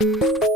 you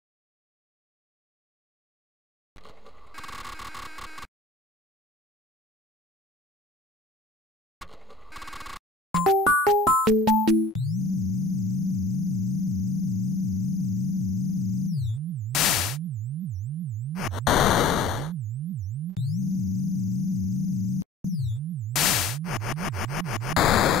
you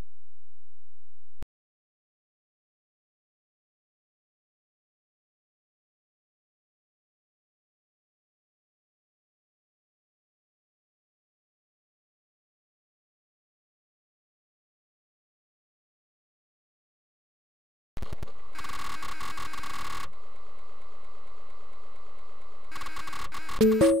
you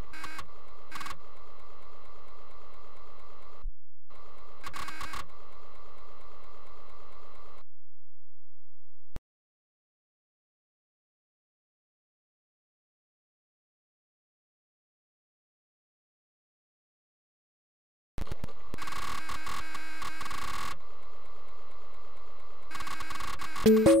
you